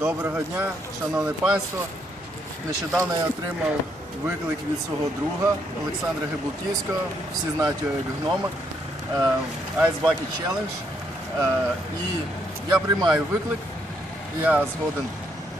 Доброго дня, шановне панство. Нещодавно я отримав виклик від свого друга Олександра Гибулківського, всі знають його як гнома, е, Ice Bucket Challenge. Е, І я приймаю виклик, я згоден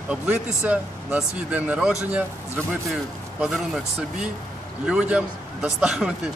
облитися на свій день народження, зробити подарунок собі, людям, доставити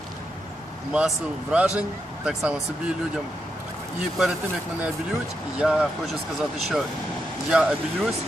масу вражень, так само собі і людям. І перед тим як мене обілють, я хочу сказати, що я обілюсь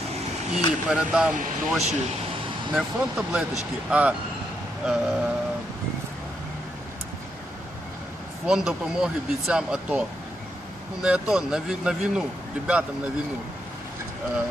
і передам гроші не в фонд таблеточки, а е, фонд допомоги бійцям АТО. Ну не АТО, на, на війну, ребятам на війну. Е,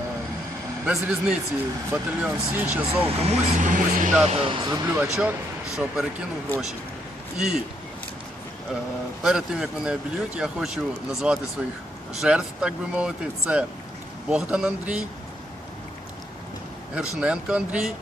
без різниці батальйон Січ, Азов, комусь, комусь ребята зроблю очок, що перекинув гроші. І Е, Перед тим як мене обілють, я хочу назвати своїх жертв, так би мовити. Це Богдан Андрій, Гершуненко Андрій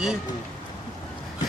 і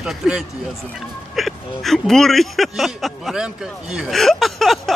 та третій я забув. Бурий. І Боренко Ігор.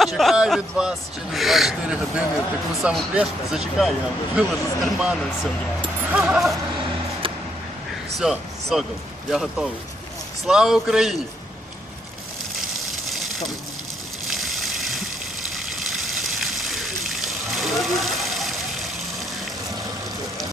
Чекаю від вас через 24 години таку саму прешку. Зачекай, я виложу з карману все. Все, сокол, я готовий. Слава Україні!